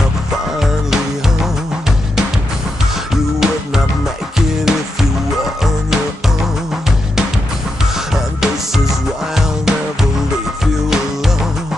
finally home. You would not make it if you were on your own. And this is why I'll never leave you alone.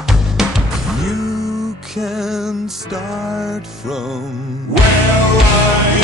You can start from where I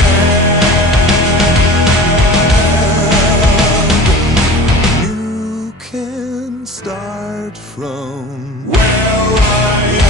am. You can start from where I am.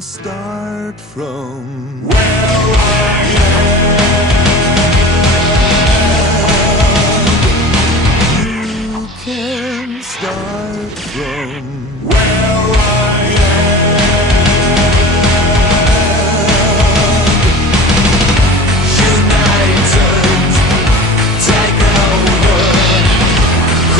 Start from. Where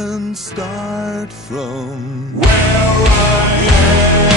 can start from where I am.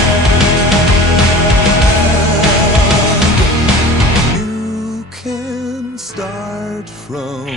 You can start from